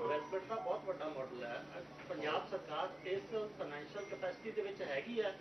ਡਿਵੈਲਪਮੈਂਟ ਦਾ ਬਹੁਤ ਵੱਡਾ ਮਾਡਲ ਹੈ। ਪੰਜਾਬ ਸਰਕਾਰ ਇਸ ਫਾਈਨੈਂਸ਼ੀਅਲ ਕੈਪੈਸਿਟੀ ਦੇ ਵਿੱਚ ਹੈਗੀ ਹੈ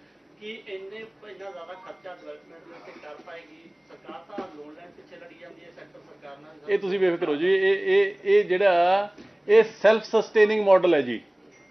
ਕਿ ਇੰਨੇ ਇੰਨਾ ਜ਼ਿਆਦਾ ਖਰਚਾ ਡਿਵੈਲਪਮੈਂਟ ਦੇ ਉੱਤੇ ਕਰ ਪਾਏਗੀ। ਸਰਕਾਰ ਤਾਂ ਲੋਨ ਲੈਣ ਪਿੱਛੇ ਲੜੀ ਜਾਂਦੀ ਹੈ ਸੈਂਟਰ ਸਰਕਾਰ ਨਾਲ ਇਹ ਤੁਸੀਂ ਵੇਖ ਕਰੋ ਜੀ ਇਹ ਇਹ ਇਹ ਜਿਹੜਾ ਇਹ ਸੈਲਫ ਸਸਟੇਨਿੰਗ ਮਾਡਲ ਹੈ ਜੀ।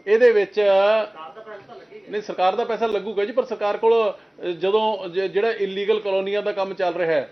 ਇਹਦੇ ਵਿੱਚ ਨਹੀਂ ਸਰਕਾਰ ਦਾ ਪੈਸਾ ਲੱਗੂਗਾ ਜੀ ਪਰ ਸਰਕਾਰ ਕੋਲ ਜਦੋਂ ਜਿਹੜਾ ਇਲੀਗਲ ਕਲੋਨੀਆਂ ਦਾ ਕੰਮ ਚੱਲ ਰਿਹਾ ਹੈ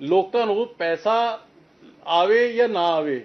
ਲੋਕਾਂ ਨੂੰ ਪੈਸਾ ਆਵੇ ਜਾਂ ਨਾ ਆਵੇ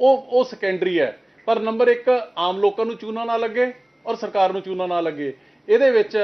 ਉਹ ਉਹ ਸੈਕੰਡਰੀ ਹੈ। ਪਰ ਨੰਬਰ 1 ਆਮ ਲੋਕਾਂ ਨੂੰ ਚੂਨਾ ਨਾ ਲੱਗੇ ਔਰ ਸਰਕਾਰ ਨੂੰ ਚੂਨਾ ਨਾ ਲੱਗੇ। ਇਹਦੇ ਵਿੱਚ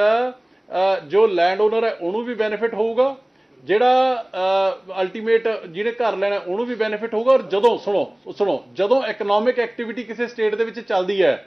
ਜੋ ਲੈਂਡ ਓਨਰ ਹੈ, ਉਹਨੂੰ ਵੀ ਬੈਨੀਫਿਟ ਹੋਊਗਾ। ਜਿਹੜਾ ਅਲਟੀਮੇਟ ਜਿਹਨੇ ਘਰ ਲੈਣਾ ਉਹਨੂੰ ਵੀ ਬੈਨੀਫਿਟ ਹੋਊਗਾ। ਔਰ ਜਦੋਂ, ਸੁਣੋ ਸੁਣੋ, ਜਦੋਂ ਇਕਨੋਮਿਕ ਐਕਟੀਵਿਟੀ ਕਿਸੇ ਸਟੇਟ ਦੇ ਵਿੱਚ ਚੱਲਦੀ ਹੈ,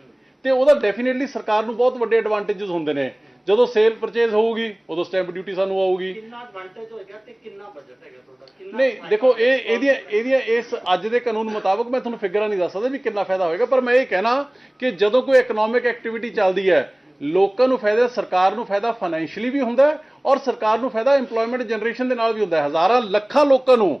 ਤੇ ਉਹਦਾ ਡੈਫੀਨਿਟਲੀ ਸਰਕਾਰ ਨੂੰ ਬਹੁਤ ਵੱਡੇ ਐਡਵਾਂਟੇजेस ਹੁੰਦੇ ਨੇ। ਜਦੋਂ ਸੇਲ ਪਰਚੇਜ਼ ਹੋਊਗੀ ਉਦੋਂ ਸਟੈਂਪ ਡਿਊਟੀ ਸਾਨੂੰ ਆਊਗੀ। ਕਿੰਨਾ ਐਡਵਾਂਟੇਜ ਹੋਏਗਾ ਤੇ ਕਿੰਨਾ ਬਜਟ ਹੈਗਾ ਤੁਹਾਡਾ? ਕਿੰਨਾ ਨਹੀਂ ਦੇਖੋ ਇਹ? ਇਹਦੀਆਂ ਇਹਦੀਆਂ ਇਸ ਅੱਜ ਦੇ ਕਾਨੂੰਨ ਮੁਤਾਬਕ ਮੈਂ ਤੁਹਾਨੂੰ ਫਿਗਰਾਂ ਨਹੀਂ ਦੱਸ ਸਕਦਾ ਵੀ ਕਿੰਨਾ ਫਾਇਦਾ ਹੋਏਗਾ ਪਰ ਮੈਂ ਇਹ ਕਹਿਣਾ ਕਿ ਜਦੋਂ ਕੋਈ ਇਕਨੋਮਿਕ ਐਕਟੀਵਿਟੀ ਚੱਲਦੀ ਹੈ ਲੋਕਾਂ ਨੂੰ ਫਾਇਦਾ ਸਰਕਾਰ ਨੂੰ ਫਾਇਦਾ ਫਾਈਨੈਂਸ਼ੀਅਲੀ ਵੀ ਹੁੰਦਾ ਔਰ ਸਰਕਾਰ ਨੂੰ ਫਾਇਦਾ ਏਮਪਲੋਇਮੈਂਟ ਜਨਰੇਸ਼ਨ ਦੇ ਨਾਲ ਵੀ ਹੁੰਦਾ ਹਜ਼ਾਰਾਂ ਲੱਖਾਂ ਲੋਕਾਂ ਨੂੰ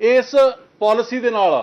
ਇਸ ਪਾਲਿਸੀ ਦੇ ਨਾਲ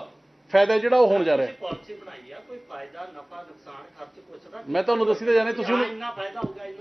ਫਾਇਦਾ ਜਿਹੜਾ ਉਹ ਹੋਣ ਜਾ ਰਿਹਾ ਹੈ ਪਾਲਿਸੀ ਬਣਾਈ ਆ ਕੋਈ ਫਾਇਦਾ ਨਫਾ ਨੁਕਸਾਨ ਖਰਚ ਪੁੱਛਦਾ ਮੈਂ ਤੁਹਾਨੂੰ ਦੱਸੀ ਤਾਂ ਜਾਣੇ ਤੁਸੀਂ ਹੁਣ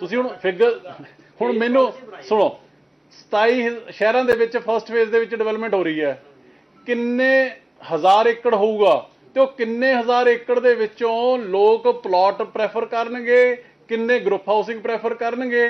ਤੁਸੀਂ ਹੁਣ ਫਿਗਰ। ਹੁਣ ਮੈਨੂੰ। ਸੁਣੋ 27 ਸ਼ਹਿਰਾਂ ਦੇ ਵਿੱਚ ਫਰਸਟ ਫੇਜ਼ ਦੇ ਵਿੱਚ ਡਿਵੈਲਪਮੈਂਟ ਹੋ ਰਹੀ ਹੈ ਕਿੰਨੇ ਹਜ਼ਾਰ ਏਕੜ ਹੋਊਗਾ ਤੇ ਉਹ ਕਿੰਨੇ ਹਜ਼ਾਰ ਏਕੜ ਦੇ ਵਿੱਚੋਂ ਲੋਕ ਪਲਾਟ ਪ੍ਰੈਫਰ ਕਰਨਗੇ ਕਿੰਨੇ ਗਰੁੱਪ ਹਾਊਸਿੰਗ ਪ੍ਰੈਫਰ ਕਰਨਗੇ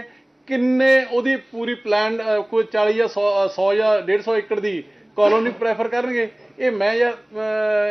ਕਿੰਨੇ ਉਹਦੀ ਪੂਰੀ ਪਲਾਨ ਕੋਈ 40 ਜਾਂ 100 100 ਜਾਂ 150 ਏਕੜ ਦੀ ਕਾਲੋਨੀ ਪ੍ਰੈਫਰ ਕਰਨਗੇ ਇਹ ਮੈਂ ਜਾਂ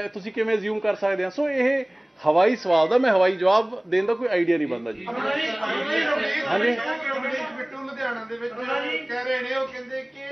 ਤੁਸੀਂ ਕਿਵੇਂ ਅਸਿਊਮ ਕਰ ਸਕਦੇ ਆ? ਸੋ ਇਹ ਹਵਾਈ ਸਵਾਲ ਦਾ ਮੈਂ ਹਵਾਈ ਜਵਾਬ ਦੇਣ ਦਾ ਕੋਈ ਆਈਡੀਆ ਨਹੀਂ ਬਣਦਾ ਜੀ। ਹਾਂਜੀ। ਬਿੱਟੂ ਲੁਧਿਆਣਾ ਦੇ ਵਿੱਚ ਕਹਿ ਰਹੇ ਨੇ ਉਹ ਕਹਿੰਦੇ ਕਿ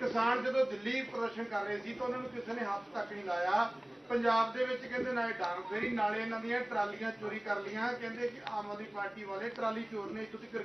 ਕਿਸਾਨ ਜਦੋਂ ਦਿੱਲੀ ਪ੍ਰਦਰਸ਼ਨ ਕਰ ਰਹੇ ਸੀ ਤਾਂ ਉਹਨਾਂ ਨੂੰ ਕਿਸੇ ਨੇ ਹੱਥ ਤੱਕ ਨਹੀਂ ਲਾਇਆ। ਪੰਜਾਬ ਦੇ ਵਿੱਚ ਕਹਿੰਦੇ ਨਾਲੇ ਡਾਂਗ ਫੇਰੀ ਨਾਲੇ ਇਹਨਾਂ ਦੀਆਂ ਟਰਾਲੀਆਂ ਚੋਰੀ ਕਰ ਲੀਆਂ ਕਹਿੰਦੇ ਕਿ ਆਮ ਆਦਮੀ ਪਾਰਟੀ ਵਾਲੇ ਟਰਾਲੀ ਚੋਰ ਨੇ ਇੱਥੋਂ ਤੱਕ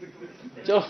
ਬਿੱਟੂ ਨੇ। ਚਲੋ।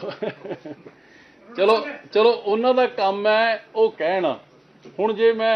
ਚਲੋ ਚਲੋ ਉਹਨਾਂ ਦਾ ਕੰਮ ਹੈ ਉਹ ਕਹਿਣ। ਹੁਣ ਜੇ ਮੈਂ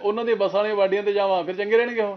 ਉਹਨਾਂ ਦੀ ਬੱਸਾਂ ਵਾਲੀਆਂ ਵਾਡੀਆਂ ਤੇ ਜਾਵਾਂ ਫਿਰ ਚੰਗੇ ਰਹਿਣਗੇ ਉਹ?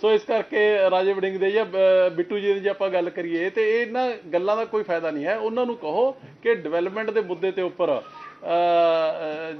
ਸੋ ਇਸ ਕਰਕੇ ਰਾਜੇ ਵੜਿੰਗ ਦੇ ਜਾਂ ਬਿੱਟੂ ਜੀ ਦੀ ਜੇ ਆਪਾਂ ਗੱਲ ਕਰੀਏ ਤੇ ਇਹਨਾਂ ਗੱਲਾਂ ਦਾ ਕੋਈ ਫਾਇਦਾ ਨਹੀਂ ਹੈ। ਉਹਨਾਂ ਨੂੰ ਕਹੋ ਕਿ ਡਿਵੈਲਪਮੈਂਟ ਦੇ ਮੁੱਦੇ ਤੇ ਉੱਪਰ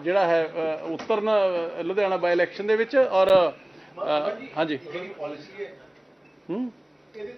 ਜਿਹੜਾ ਹੈ ਉਤਰਨ ਲੁਧਿਆਣਾ ਬਾਈ ਇਲੈਕਸ਼ਨ ਦੇ ਵਿੱਚ ਔਰ ਹਾਂਜੀ। ਜਿਹੜੀ ਪਾਲਿਸੀ ਹੈ ਹੂੰ? ਇਹਦੇ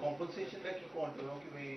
ਕੰਪਨਸੇਸ਼ਨ ਦਾ ਕੀ ਕੁਆਂਟਮ ਹੈ? ਕਿਵੇਂ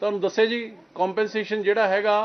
ਤੁਹਾਨੂੰ ਦੱਸਿਆ ਜੀ ਕੰਪਨਸੇਸ਼ਨ ਜਿਹੜਾ ਹੈਗਾ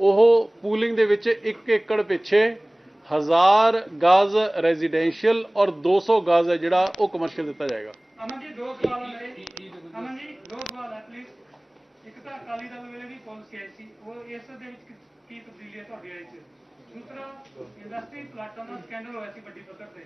ਉਹ ਪੂਲਿੰਗ ਦੇ ਵਿੱਚ 1 ਏਕੜ ਪਿੱਛੇ 1000 ਗਜ਼ ਰੈਜ਼ੀਡੈਂਸ਼ੀਅਲ ਔਰ 200 ਗਜ਼ ਹੈ ਜਿਹੜਾ ਉਹ ਕਮਰਸ਼ੀਅਲ ਦਿੱਤਾ ਜਾਏਗਾ। ਅਮਨ ਜੀ, ਦੋ ਸਵਾਲ ਆ ਮੇਰੇ। ਅਮਨ ਜੀ, ਦੋ ਸਵਾਲ ਹੈ ਪਲੀਜ਼ ਇੱਕ ਤਾਂ ਅਕਾਲੀ ਦਲ ਵੇਲੇ ਦੀ ਪਾਲਿਸੀ ਆਈ ਸੀ। ਉਹ ਇਸ ਦੇ ਵਿੱਚ ਕੀ- ਤਬਦੀਲੀ ਹੈ ਤੁਹਾਡੀ ਆਈ ਸੀ ਦੂਸਰਾ ਇੰਡਸਟਰੀ ਪਲਾਟਾਂ ਦਾ ਸਕੈਂਡਲ ਹੋਇਆ ਸੀ ਵੱਡੀ ਪੱਧਰ ਤੇ।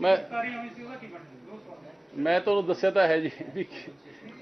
ਮੈਂ- ਮੈਂ ਤੁਹਾਨੂੰ ਦੱਸਿਆ ਤਾਂ ਹੈ ਜੀ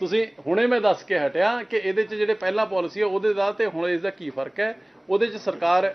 ਤੁਸੀਂ ਹੁਣੇ ਮੈਂ ਦੱਸ ਕੇ ਹਟਿਆ ਕਿ ਇਹਦੇ 'ਚ ਜਿਹੜੇ ਪਹਿਲਾਂ ਪਾਲਿਸੀ ਹੈ ਉਹਦੇ ਦਾ ਤੇ ਹੁਣ ਇਸ ਦਾ ਕੀ ਫ਼ਰਕ ਹੈ? ਉਹਦੇ 'ਚ ਸਰਕਾਰ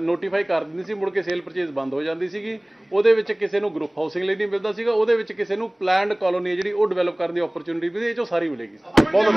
ਨੋਟੀਫਾਈ ਕਰ ਦਿੰਦੀ ਸੀ ਮੁੜ ਕੇ ਸੇਲ ਪਰਚੇਜ਼ ਬੰਦ ਹੋ ਜਾਂਦੀ ਸੀਗੀ। ਉਹਦੇ ਵਿੱਚ ਕਿਸੇ ਨੂੰ ਗਰੁੱਪ ਹਾਊਸਿੰਗ ਲਈ ਨਹੀਂ ਮਿਲਦਾ ਸੀਗਾ। ਉਹਦੇ ਵਿੱਚ ਕਿਸੇ ਨੂੰ ਪਲਾਨਡ ਕਾਲੋਨੀ ਹੈ ਜਿਹੜੀ ਉਹ ਡਿਵੈਲਪ ਕਰਨ ਦੀ ਓਪਰਚੁਨਿਟੀ ਵੀ ਇਹ 'ਚੋਂ ਸਾਰੀ ਮਿਲੇਗੀ। ਬਹੁਤ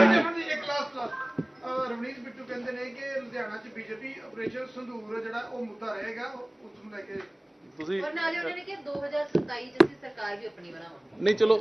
ਬਿੱਟੂ ਕਹਿੰਦੇ ਨੇ ਕਿ ਲੁਧਿਆਣਾ 'ਚ ਬੀਜੇਪੀ ਆਪਰੇਸ਼ਨ ਸੰਧੂਰ ਜਿਹੜਾ ਉਹ ਮੁੱਦਾ ਰਹੇਗਾ ਉਹ- ਉਸ ਨੂੰ ਲੈ ਕੇ ਤੁਸੀਂ ਪਰ ਨਾਲੇ ਉਹਨਾਂ ਨੇ ਕਿਹਾ 2027 ਚ ਅਸੀਂ ਸਰਕਾਰ ਵੀ ਆਪਣੀ ਬਣਾਵਾਂਗੇ। ਨਹੀਂ ਚਲੋ।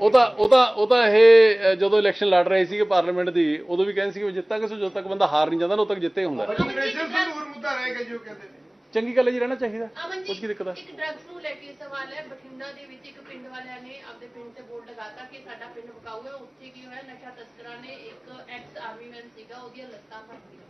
ਉਹ ਤਾਂ ਉਹ ਤਾਂ ਉਹ ਤਾਂ ਇਹ ਜਦੋਂ ਇਲੈਕਸ਼ਨ ਲੜ ਰਹੇ ਸੀਗੇ ਪਾਰਲੀਮੈਂਟ ਦੀ ਉਦੋਂ ਵੀ ਕਹਿੰਦੇ ਸੀ ਕਿ ਜਿੱਤਾਂਗੇ ਸੋ ਜਦੋਂ ਤੱਕ ਬੰਦਾ ਹਾਰ ਨਹੀਂ ਜਾਂਦਾ ਨਾ ਉਦੋਂ ਤੱਕ ਜਿੱਤੇ ਹੁੰਦਾ। ਆਪਰੇਸ਼ਨ ਸੰਧੂਰ ਮੁੱਦਾ ਰਹੇਗਾ ਜੋ ਕਹਿੰਦੇ ਨੇ। ਚੰਗੀ ਗੱਲ ਹੈ ਜੀ ਰਹਿਣਾ ਚਾਹੀਦਾ। ਅਮਨ ਉਸ ਕੀ ਦਿੱਕਤ ਹੈ ਜੀ ਇੱਕ ਡਰੱਗਸ ਨੂੰ ਲੈ ਕੇ ਸਵਾਲ ਹੈ ਬਠਿੰਡਾ ਦੇ ਵਿੱਚ ਇੱਕ ਪਿੰਡ ਵਾਲਿਆਂ ਨੇ ਆਪਦੇ ਪਿੰਡ ਤੇ ਬੋਰਡ ਲਗਾਤਾ ਕਿ ਸਾਡਾ ਪਿੰਡ ਵਿਕਾਊ ਹੈ ਉੱਥੇ ਕੀ ਹੋਇਆ? ਨਸ਼ਾ ਤਸਕਰਾਂ ਨੇ ਇੱਕ ਐਕਸ ਆਰਮੀ ਮੈਨ ਸੀਗਾ ਉਹਦੀਆਂ ਲੱਤਾਂ ਫੜ ਲਈਆਂ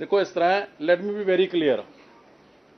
ਦੇਖੋ ਇਸ ਤਰ੍ਹਾਂ let me be very clear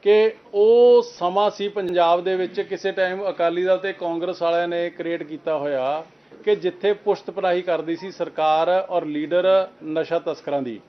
ਕਿ ਉਹ ਸਮਾਂ ਸੀ ਪੰਜਾਬ ਦੇ ਵਿੱਚ ਕਿਸੇ ਟਾਈਮ ਅਕਾਲੀ ਦਲ ਤੇ ਕਾਂਗਰਸ ਵਾਲਿਆਂ ਨੇ ਕ੍ਰੀਏਟ ਕੀਤਾ ਹੋਇਆ ਕਿ ਜਿੱਥੇ ਪੁਸ਼ਤਪਰਾਹੀ ਕਰਦੀ ਸੀ ਸਰਕਾਰ ਔਰ ਲੀਡਰ ਨਸ਼ਾ ਤਸਕਰਾਂ ਦੀ।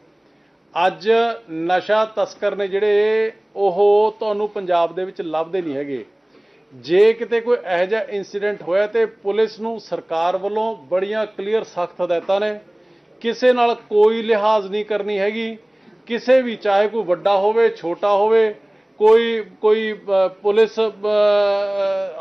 ਅੱਜ ਨਸ਼ਾ ਤਸਕਰ ਨੇ ਜਿਹੜੇ, ਉਹ ਤੁਹਾਨੂੰ ਪੰਜਾਬ ਦੇ ਵਿੱਚ ਲੱਭਦੇ ਨਹੀਂ ਹੈਗੇ। ਜੇ ਕਿਤੇ ਕੋਈ ਇਹੋ ਜਿਹਾ ਇਨਸੀਡੈਂਟ ਹੋਇਆ ਤੇ ਪੁਲਿਸ ਨੂੰ ਸਰਕਾਰ ਵੱਲੋਂ ਬੜੀਆਂ ਕਲੀਅਰ ਸਖਤ ਹਦਾਇਤਾਂ ਨੇ। ਕਿਸੇ ਨਾਲ ਕੋਈ ਲਿਹਾਜ਼ ਨਹੀਂ ਕਰਨੀ ਹੈਗੀ। ਕਿਸੇ ਵੀ ਚਾਹੇ ਕੋਈ ਵੱਡਾ ਹੋਵੇ, ਛੋਟਾ ਹੋਵੇ ਕੋਈ ਕੋਈ ਪੁਲਿਸ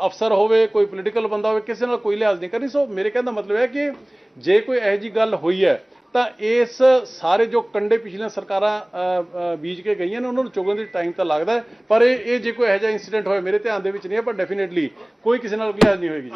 ਅਫਸਰ ਹੋਵੇ ਕੋਈ ਪੋਲੀਟੀਕਲ ਬੰਦਾ ਹੋਵੇ ਕਿਸੇ ਨਾਲ ਕੋਈ ਲਿਹਾਜ਼ ਨਹੀਂ ਕਰਨੀ। ਸੋ ਮੇਰੇ ਕਹਿਣ ਦਾ ਮਤਲਬ ਹੈ ਕਿ ਜੇ ਕੋਈ ਇਹੋ ਜੀ ਗੱਲ ਹੋਈ ਹੈ ਤਾਂ ਇਸ ਸਾਰੇ ਜੋ ਕੰਡੇ ਪਿਛਲੀਆਂ ਸਰਕਾਰਾਂ ਬੀਜ ਕੇ ਗਈਆਂ ਨੇ ਉਹਨਾਂ ਨੂੰ ਚੁਗਣ ਦੀ ਟਾਈਮ ਤਾਂ ਲੱਗਦਾ। ਪਰ ਇਹ ਇਹ ਜੇ ਕੋਈ ਇਹੋ ਜਿਹਾ ਇਨਸੀਡੈਂਟ ਹੋਏ ਮੇਰੇ ਧਿਆਨ ਦੇ ਵਿੱਚ ਨਹੀਂ ਹੈ ਪਰ ਡੈਫੀਨੇਟਲੀ ਕੋਈ ਕਿਸੇ ਨਾਲ ਲਿਹਾਜ਼ ਨਹੀਂ ਹੋਏਗੀ।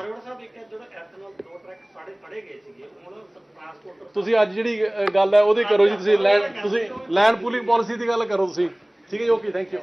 ਤੁਸੀਂ ਅੱਜ ਜਿਹੜੀ ਗੱਲ ਹੈ ਉਹਦੀ ਕਰੋ ਜੀ ਤੁਸੀਂ ਲੈਂਡ ਤੁਸੀਂ ਲੈਂਡ ਪੂਲਿੰਗ ਪਾਲਿਸੀ ਦੀ ਗੱਲ ਕਰੋ ਤੁਸੀਂ। ਠੀਕ ਹੈ ਜੀ ਓਕੇ ਥੈਂਕ ਯੂ